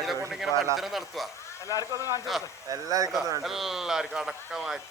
ഇതിനെ ഇങ്ങനെ മത്സരം നടത്തുക എല്ലാവർക്കും ഒന്ന് കാണിച്ചു കൊടുക്ക്. എല്ലാവർക്കും ഒന്ന് എല്ലാവർക്കും അടക്കമായിട്ട്.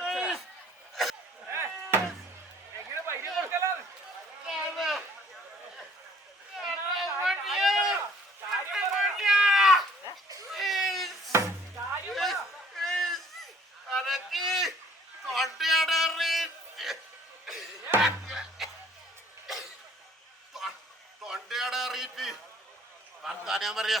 വർത്താനം പറയാ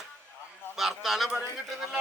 വർത്താനം പറയാൻ കിട്ടുന്നില്ല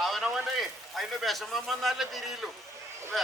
അവനവനെ അതിന്റെ വിഷമം വന്നാലേ തിരിയുള്ളൂ. അല്ലേ?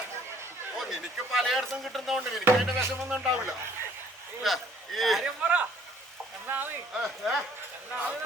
ഓ നിനക്ക് പലയിടത്തും കിട്ടുന്നതുകൊണ്ട് എനിക്ക് അതിന്റെ വിഷമൊന്നും ഉണ്ടാവില്ല. ഈ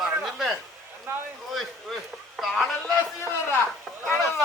പറഞ്ഞില്ലേ? കാണല്ല സീനറ. കാണല്ല.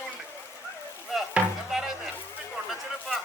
ഉണ്ട് ആ ഇതെന്താ നിരത്തി കൊണ്ടച്ചിനപ്പാ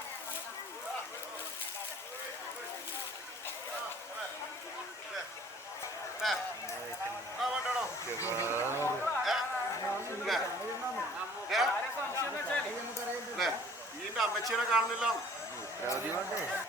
ഈന്റെ അമ്മച്ചീനെ കാണുന്നില്ല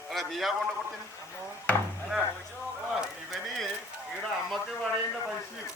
അല്ല നീയാ കൊണ്ട് കൊടുത്തിന് ഇവന് ഇവിടെ അമ്മയ്ക്ക് പടയേണ്ട പൈസയും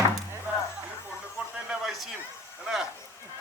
കൊണ്ടു കൊടുത്തതിന്റെ പൈസയും അല്ലേ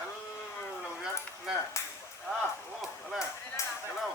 അല്ലേ ആ ഓ അല്ലേ ഹലോ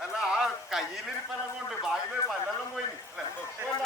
അല്ല ആ കയ്യിലിരിപ്പലം കൊണ്ട് വായിൽ പല്ലെല്ലാം പോയിന് അല്ലേ തൊപ്പല്ല.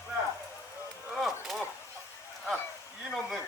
അല്ലേ? ഓ ഓ ആ ഈനൊന്ന്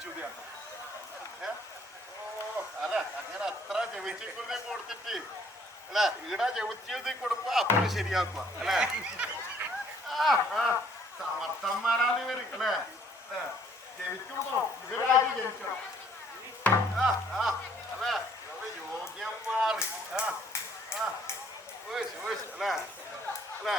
ഈനൊന്ന് ജപിച്ചു ഓ, അല്ല? അങ്ങനെ അത്ര ജപിച്ചിക്കുള്ള കൊടുത്തിട്ട് അല്ല? ഈട ജപിച്ചത് കൊടുക്കുക അപ്പോൾ ശരിയാക്കുക അല്ലേ? സമർത്ഥന്മാരാണ് ഇവർ അല്ലേ? ഏ, ജപിക്കുമ്പോ ഇവരായിട്ട് ജപിക്കണം അല്ലേ? യോഗ്യന്മാർ. അല്ലേ? അല്ലേ?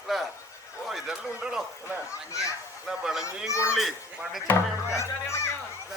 അല്ലേ? ഓ ഇതെല്ലാം അല്ലേ? അല്ല വിളഞ്ഞിയും കൊള്ളി. അല്ല?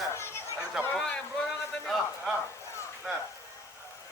ചപ്പ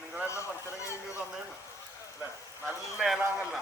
നിങ്ങളെല്ലാം മത്സരം കഴിഞ്ഞ് തന്നേന്ന്. അല്ലേ? നല്ല ഏലാന്നല്ല.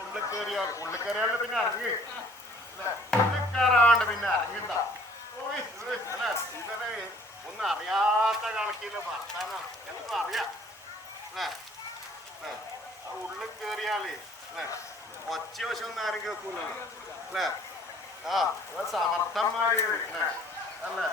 ഉള്ളിൽ കയറിയാൽ ഉള്ളിൽ കയറിയാൽ പിന്നെ ഇറങ്ങി ഉള്ളിൽ കയറാണ്ട് പിന്നെ ഇറങ്ങിണ്ട ഇവനെ ഒന്നും അറിയാത്ത കണക്കിൽ വർത്താനം എനിക്കും അറിയാം. അല്ലേ? ആ ഉള്ളിൽ കയറിയാലേ അല്ലേ? ഒച്ച വശമൊന്നും ആരും കേൾക്കൂലല്ലോ അല്ലേ? ആ സമർത്ഥന്മാര് അല്ലേ? അല്ലേ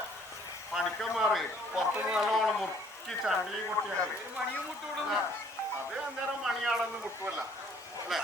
പണിക്കന്മാര് പുറത്തുനിന്ന് നല്ലോണം മുറുക്കി ചണ്ടിയും കുട്ടിയാണ്? അത് അന്നേരം മണിയാണെന്ന് മുട്ടുമല്ല അല്ലേ?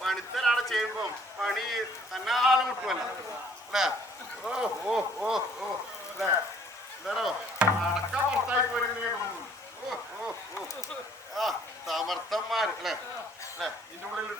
പണിത്തരാടെ ചെയ്യുമ്പോ പണി തന്നാലും മുട്ടുമല്ല അല്ലേ? ഓ ഓ ഓ ഓ. അല്ലേ? എന്താണോ അടക്ക പുറത്തായി പോരുന്നേ ഓ ഓ ഓ. ആ സമർത്ഥന്മാര് അല്ലേ? അല്ലേ? ഇതിന്റെ ഉള്ളിൽ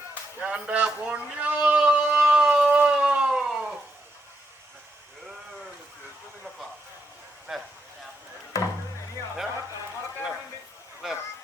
എന്റെ പൊണ്യോ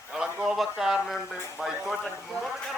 കളങ്കോപക്കാരനുണ്ട്. ബൈക്കോറ്റ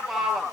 പാവാണ്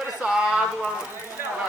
ഒരു സാധുവാണ്. അല്ലേ?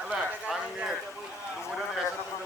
അല്ലേ? അങ്ങ് ദൂരദേശത്തുള്ള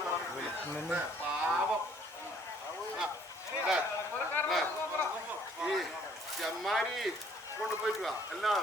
ഈ ചെമ്മാരി കൊണ്ടുപോയിട്ട് വാ എല്ലാം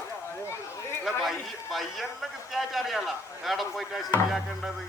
വയ്യല്ല കൃത്യമായിട്ട് അറിയാലോ എവിടെ പോയിട്ടാ ശരിയാക്കേണ്ടത്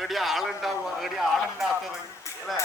ഏടി ആളുണ്ടാവുക ഏടി ആളില്ലാത്തത് അല്ലേ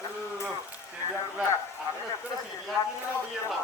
എല്ലാം ശരിയാക്കില്ല അത് എത്ര ശരിയാക്കിയാണോ അറിയണോ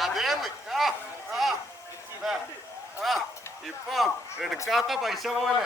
അതേന്ന് ഇപ്പൊ എടുക്കാത്ത പൈസ പോലെ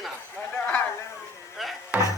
കാണിക്കണ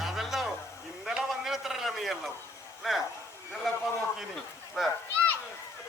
അതല്ലോ. ഇന്നലെ വന്നിടത്തല്ല നീയല്ലോ അല്ലേ? ഇന്നലെ അപ്പൊ നോക്കിനി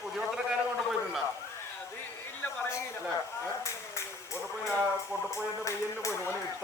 പുതിയോട്ടക്കാരെ കൊണ്ടുപോയിട്ടുണ്ടോ? കൊണ്ടുപോയി കൊണ്ടുപോയി എന്റെ പയ്യനിൽ പോയി ഓനെ കിട്ടി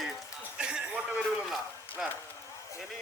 മതി ഇങ്ങോട്ട് വരൂലെന്നാ അല്ലേ? ഇനി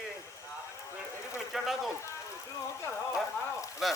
ഇനി വിളിക്കണ്ട തോന്നും അല്ലേ?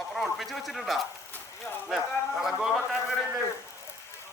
അപ്പുറം ഒളിപ്പിച്ച് വെച്ചിട്ടുണ്ടാ? അല്ലേ? കളങ്കോപക്കാരനല്ലേ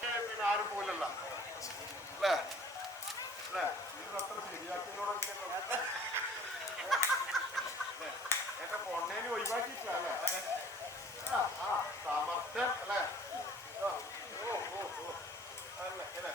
പിന്നെ ആരും പോലല്ല അല്ലേ? അല്ലേ? അത്ര ശരിയാക്കിയോടൊക്കെ എന്റെ പൊണ്ണേനെ ഒഴിവാക്കിയിട്ടില്ല അല്ലേ? ആ സമർത്ഥൻ അല്ലേ? ഓ ഓ ഓ. അല്ലേ അല്ലേ?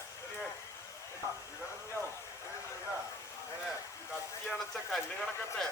കത്തിയണച്ച കല്ല് കിടക്കട്ടെ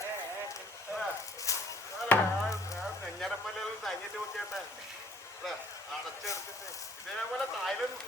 നെഞ്ഞരപ്പല്ലിൽ തങ്ങിട്ട് നോക്കിയട്ടെ അടച്ചെടുത്തിട്ട് ഇതേപോലെ തായ്ലൻഡ്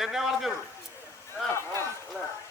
എന്റെ തന്നെ പറഞ്ഞത്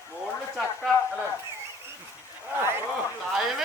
മുകളിൽ ചക്ക അല്ലേ? തായൽ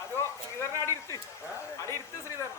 അതോ ശ്രീധരനെ അടി ഇരുത്ത്. അടി ഇരുത്ത് ശ്രീധരൻ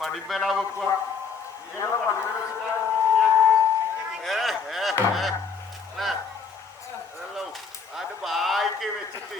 പണിപ്പനാ വെക്കുക അത് വായിക്ക് വെച്ചിട്ട്.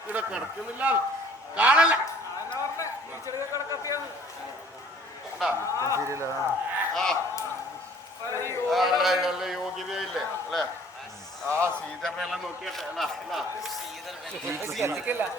ഇവിടെ കിടക്കുന്നില്ല. കാണല യോഗ്യതയില്ലേ? അല്ലേ?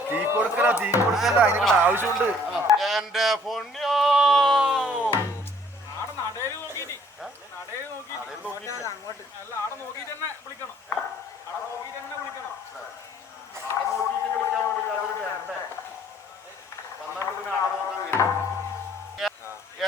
തീ കൊടുക്കല തീ കൊടുക്കല അതിനുള്ള ആവശ്യമുണ്ട്. എന്റെ പൊണ്ണിയോ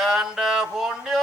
എന്റെ പൊണ്ണിയോ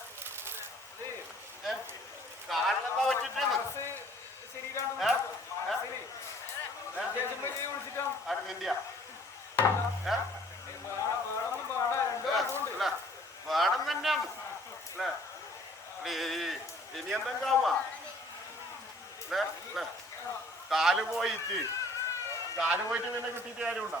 പിന്നെ കിട്ടിയിട്ട് കാര്യമുണ്ടോ?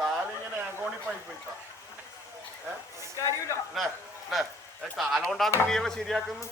കാലിങ്ങനെ അങ്കോണി പൈപ്പ് കാലോണ്ടാ നീ ശരിയാക്കുന്നു.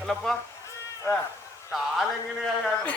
അല്ലപ്പാ. കാലെങ്ങനെയായാലും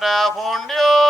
wonderful you.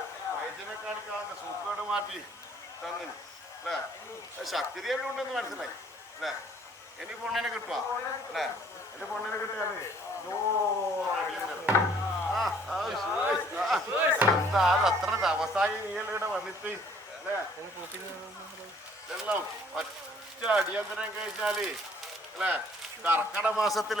മാസത്തിൽ.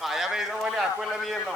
മഴ പെയ്ത പോലെ ആക്കുമല്ല എന്നോ.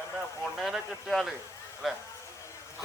എന്റെ പൊണ്ണേനെ കിട്ടിയാൽ അല്ലേ?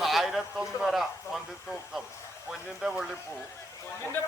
ആയിരത്തൊന്നര പന്തിത്തൂക്കം പൊന്നിന്റെ വെള്ളിപ്പൂ പൊന്നിന്റെ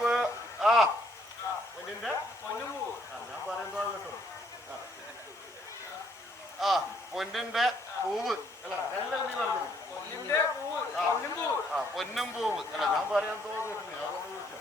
പൂ. ആ. പൊന്നിന്റെ? ഞാൻ പറയുന്നത് ആ പൊന്നിന്റെ പൂവ്. പൊന്നും പൂവ്. അല്ല ഞാൻ പറയാൻ തോന്നുന്നു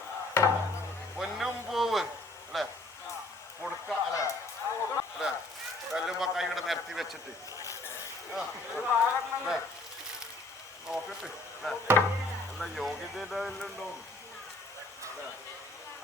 പൊന്നും പൂവ്. അല്ലേ? കൊടുക്ക അല്ലേ? അല്ലേ? കല്ലുമ്പോ കൈ ഇവിടെ നിരത്തി വെച്ചിട്ട്. നോക്കട്ടെ അല്ല? യോഗ്യത ഉണ്ടോ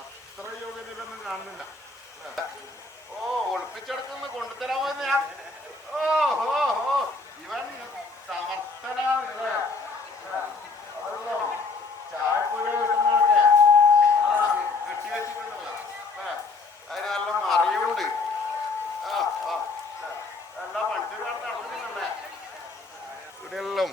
അത്ര യോഗ്യതയിലൊന്നും കാണുന്നില്ല. ഓ ഒളിപ്പിച്ചെടുക്കുന്ന കൊണ്ടുതരാമോ ഞാൻ.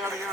County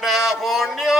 Kanda Ponya.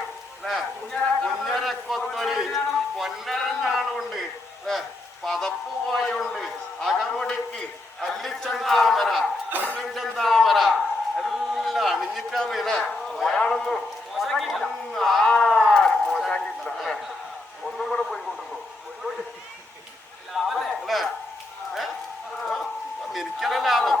എനിക്കല്ല ലാഭം.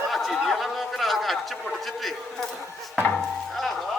ആ, ചിരിയെല്ലാം നോക്കണ അടിച്ചു പൊടിച്ചിട്ട് ആ, ആ.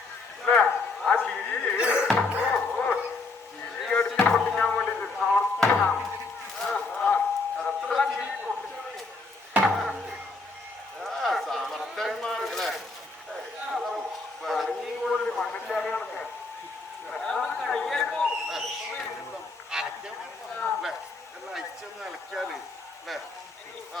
ആ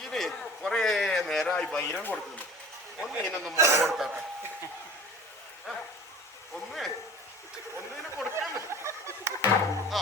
ഈന് കുറേ നേരമായി ബൈരം കൊടുക്കുന്നു. ഒന്ന് ഇതിനൊന്നും കൊടുത്താട്ടെ. ഒന്ന് ഒന്നിനെ കൊടുക്കുന്നു ആ?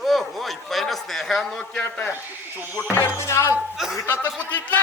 ഓ ഓ ഇപ്പൊ എന്റെ സ്നേഹം നോക്കിയാട്ടെ. ചുവട്ടി എടുത്ത് ഞാൻ വീട്ടത്തെ കുത്തിയിട്ടില്ല.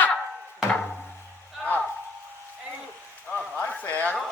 സ്നേഹം.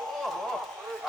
ഓ, ഓ.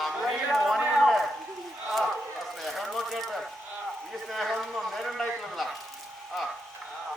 അമ്മയും? ആ, ആ സ്നേഹം നോക്കിയിട്ട്. ഈ സ്നേഹമൊന്നും അന്നേരം ഉണ്ടായിട്ടില്ല ആ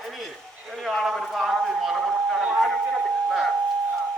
ഇനി ഇനി ഒരു ഭാഗത്ത് മുല കൊടുക്കാണ്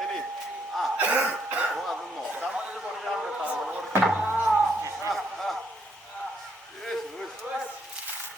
ഇനി ആ അത് നോക്കാൻ മുല കൊടുക്കാൻ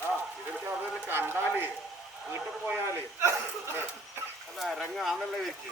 ആ, കണ്ടാൽ വീട്ടിൽ പോയാലേ. ല്ലേ? അല്ല ഇറങ്ങാന്നല്ലേ വെച്ച്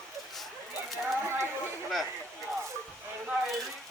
അല്ലേ?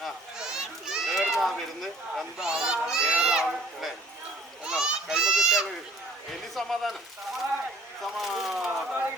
ആ. വരുന്നത് എന്താ ഏതാണ് അല്ലേ എല്ലാം കൈമ കിട്ടിയാൽ ഇനി സമാധാനം. സമാധാനം.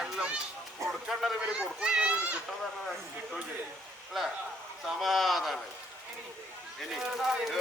എല്ലാം കൊടുക്കേണ്ട ഇവർ കൊടുക്കുകയും ചെയ്തു. കിട്ടുന്നത് കിട്ടുകയും ചെയ്തു അല്ലേ? സമാധാനം. ഇനി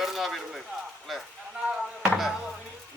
ഏർന്നാ വരുന്നത്. അല്ലേ? അല്ലേ?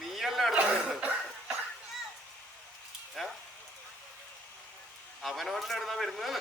നീയല്ല എടുത്ത വരുന്നത്? വരുന്നത്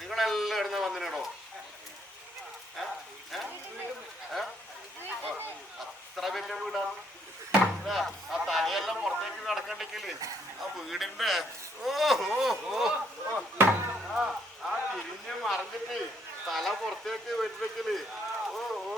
നിങ്ങളെല്ലാം ഇടുന്ന വന്നിനോ അത്ര വലിയ വീടാണ് ഇതാ, ആ തലയെല്ലാം പുറത്തേക്ക് ആ വീടിന്റെ ഓ ഓ ഓ. ഓ. ആ, തിരിഞ്ഞ് മറിഞ്ഞിട്ട് തല പുറത്തേക്ക് വെട്ടിവെക്കൽ ഓ ഓ.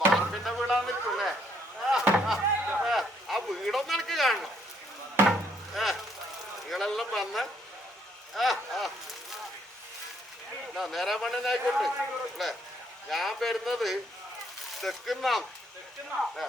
പാർപ്പിന്റെ വീടാന്ന് നിൽക്കൂല്ലേ ആ, വീടൊന്നും എനിക്ക് കാണണം. ഏ, നിങ്ങളെല്ലാം വന്ന് നേരെ മണ്ണിനായിക്കോട്ടെ അല്ലേ? ഞാൻ വരുന്നത് തെക്കുന്നാണ്. അല്ലേ?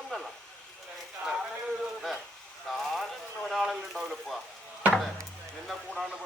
എന്നല്ല. കാലിന് ഒരാളല്ലേ ഉണ്ടാവില്ല ഇപ്പൊ. അല്ലേ? നിന്നെ കൂടാണ്ട്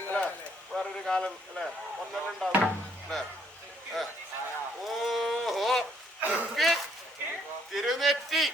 അല്ലേ? വേറൊരു കാലം അല്ലേ? ഒന്നല്ല ഉണ്ടാവും അല്ലേ? ഓഹോ. തിരുനെറ്റി.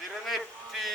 തിരുനെറ്റി.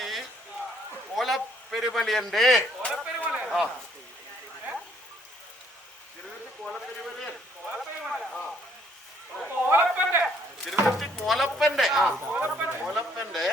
കോലപ്പെരുമലിയന്റെ. ആ. തിരുനെറ്റി കോലപ്പെരുമലിയൻ. ആ. തിരുനെറ്റി കോലപ്പന്റെ ആ കോലപ്പന്റെ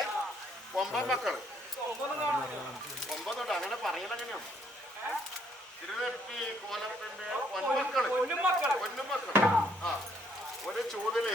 മക്കൾ. ഒമ്പതും കാണുന്നില്ല. ഒമ്പതുണ്ട് അങ്ങനെ പറയലെങ്ങനെയാണ് തിരുനെറ്റി കോലപ്പന്റെ പൊന്മക്കൾ പൊന്നും മക്കൾ. പൊന്നുമക്കൾ ആ ഒരു ചൂതിൽ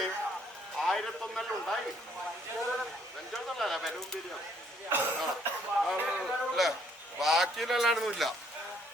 ആയിരത്തൊന്നെല്ലാം ഉണ്ടായി. അഞ്ചോന്നല്ല വരവും ബിരിയാണി അല്ലേ? ബാക്കിയിലെല്ലായിരുന്നില്ല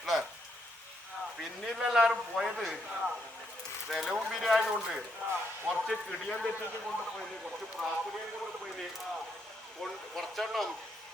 അല്ലേ? പിന്നിലെല്ലാരും പോയത് ബിരിയാണി ഉണ്ട് കുറച്ച് കിടിയം തെറ്റിട്ട് കൊണ്ടുപോയിന് കുറച്ച് പ്രാപ്പുരിയും കൊണ്ടുപോയിന്. കൊണ്ട് കുറച്ചെണ്ണം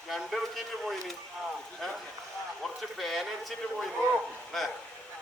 ഞണ്ടിറക്കിയിട്ട് പോയിന്? കുറച്ച് പേനച്ചിട്ട് പോയിന്.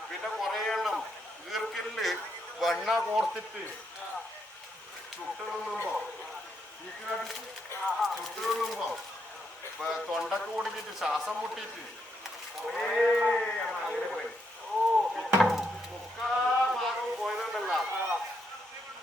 പിന്നെ കുറേ എണ്ണം ഈർക്കലിൽ വെണ്ണ കോർത്തിട്ട് ചുട്ടുകൊള്ളുമ്പോ വ- തൊണ്ടക്ക് കുടുങ്ങിയിട്ട് ശ്വാസം മുട്ടിട്ട് കുറേ എണ്ണം അങ്ങനെ പോയി. പിന്നെ മുക്കാ ഭാഗം പോയതുണ്ടല്ല പട്ടന്മാര് വടിയെടുത്ത് ഒച്ച കെട്ടിട്ട് ആ, അതെ നിലം വിണ്ടുകീറുന്ന ആൾക്കെ ആ എത്ര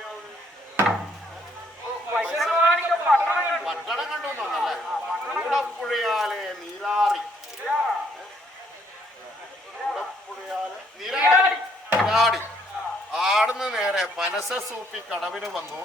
പനസ സൂപ്പി കടവിന് വന്നു.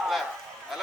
അല്ലേ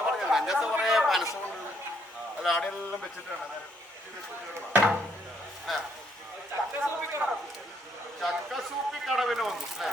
പറഞ്ഞു നെഞ്ചത്ത് കുറേ പനസുണ്ട് അല്ല അവിടെയെല്ലാം വെച്ചിട്ടാണ് ചക്ക സൂപ്പി കടവിന് വന്നു അല്ലേ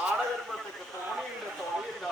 ആടെ വരുമ്പോഴത്തേക്ക് തോണിയില്ല തോണിയില്ല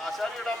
ആശാരി ഇടാൻ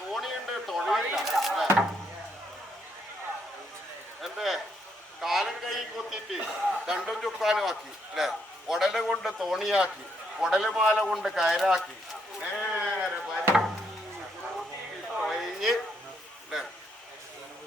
തോണിയുണ്ട് തൊഴിയില്ല എന്റെ കാലും കൈ കുത്തിയിട്ട് രണ്ടും ചുക്കാനും ആക്കി അല്ലേ? ഉടൽ കൊണ്ട് തോണിയാക്കി. ഉടലുമാല കൊണ്ട് കയറാക്കി. നേരെ കഴിഞ്ഞ് അല്ലേ?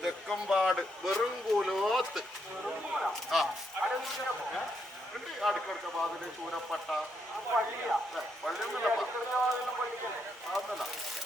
തെക്കുംപാട് വെറും കൂലോത്ത്? ഉണ്ട് അടുക്കടുക്ക വാതിൽ ചൂരപ്പട്ട.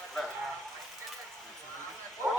അല്ലേ? ഓ,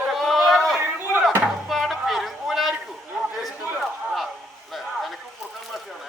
തെക്കുംപാട് പെരുങ്കൂലായിരിക്കും നീ ഉദ്ദേശിക്കുന്നത് ആ അല്ലേ എനിക്ക് കുറുക്കൻ ഭാഷയാണ്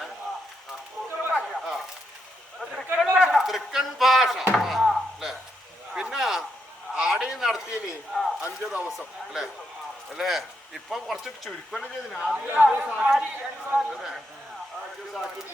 തൃക്കൻ ഭാഷ അല്ലേ പിന്നെ ആടി നടത്തിയനി അഞ്ചു ദിവസം അല്ലേ അല്ലേ? ഇപ്പൊ കുറച്ച് ചുരുക്കം ചെയ്തിന്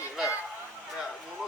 അല്ലേ? മൂന്ന്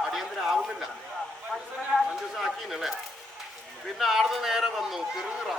അടിയന്തരം ആവുന്നില്ല അഞ്ചു ദിവസം പിന്നെ ആടുന്ന് നേരെ വന്നു തിരുനിറ.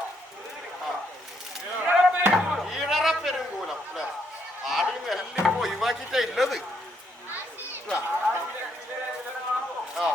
ഈഴറ പെരുങ്കൂലം അല്ലേ? ആടിയും എല്ലാം ഇപ്പൊ ഒഴിവാക്കിയിട്ടാ ഇല്ലത്. ഇല്ല. ആ.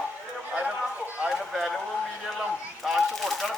അതിന് അതിന്റെ ബലവും മീനെല്ലാം കാണിച്ചു കൊടുക്കണം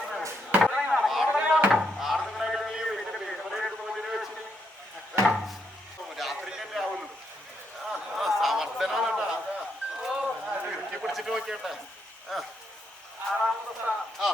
രാത്രിക്കല്ലേ ആവുള്ളൂ ആ, ആ, സമർത്ഥനാണ് കേട്ടോ അതാ. പിടിച്ചിട്ട് നോക്കിയട്ടെ ആ.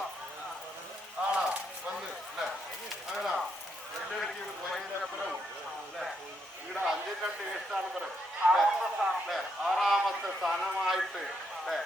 ആറാമത്തെ സ്ഥാനമായിട്ട് അല്ലേ?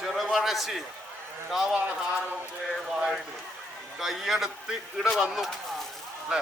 ചെറുപഴശ്ശി കാവാഹാരവും ദയവായിട്ട് കൈയെടുത്ത് വന്നു അല്ലേ?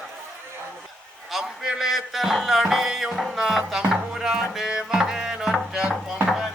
അമ്പിളി തെല്ലണിയുന്ന തമ്പുരാന്റെ മകനൊറ്റ കൊമ്പനുണ്ണി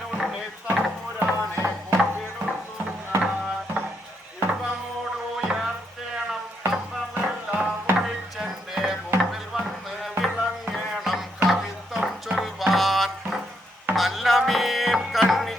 നല്ല മീൻ കണ്ണി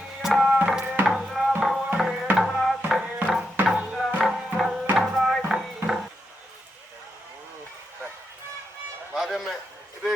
ആദ്യമേ ഇത്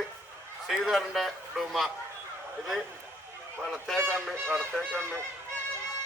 ശ്രീധരന്റെ ഡുമ ഇത് വലത്തേ കണ്ണ് വലത്തേ കണ്ണ്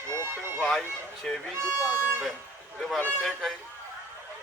മൂക്ക് വായ് ചെവി. ഇത് വലത്തേ കൈ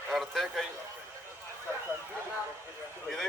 ഇടത്തേ കൈ ഇത്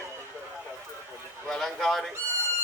വലങ്കാൽ.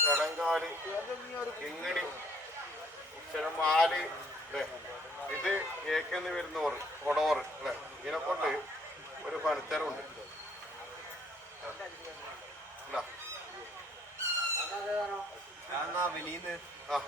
ഇടങ്കാൽ കിങ്ങിണി ചിലമാൽ അല്ലേ ഇത് ഏക്കെന്ന് വരുന്ന ഓറ് കൊടോറ് അല്ലേ ഇതിനെ കൊണ്ട് ഒരു പണിത്തരമുണ്ട്. ആ.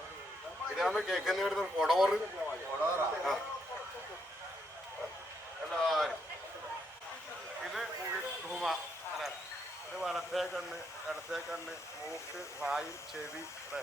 ഇതാണ് കേക്കെന്ന് വരുന്ന കൊടോറ്. ആ. ഇത് ധൂമ അല്ലേ ഇത് വലത്തേ കണ്ണ് ഇടത്തേ കണ്ണ് മൂക്ക് വായു ചെവി അല്ലേ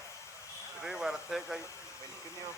ഇത് വലത്തേ കൈ വലിക്കുന്നോ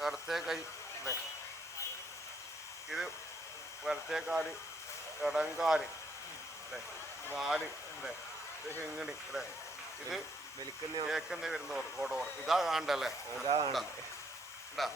ഇടത്തേ കൈ അല്ലേ ഇത് വലത്തേ കാൽ ഇടങ്കാൽ അല്ലേ നാല് അല്ലേ ഇത് ഹിങ്ങണി അല്ലേ ഇത് കേക്കെന്ന് വരുന്ന ഓടോർ ഇതാ കാണണ്ടല്ലേ ഇതാ. ഇതാ.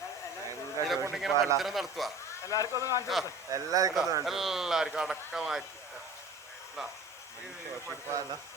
ഇതിനെ കൊണ്ട് ഇങ്ങനെ മത്സരം നടത്തുക എല്ലാവർക്കും ഒന്ന് കാണിച്ചു കൊടുക്ക്. എല്ലാവർക്കും എല്ലാവർക്കും അടക്കമായിട്ട് ഇതാ. ഇത്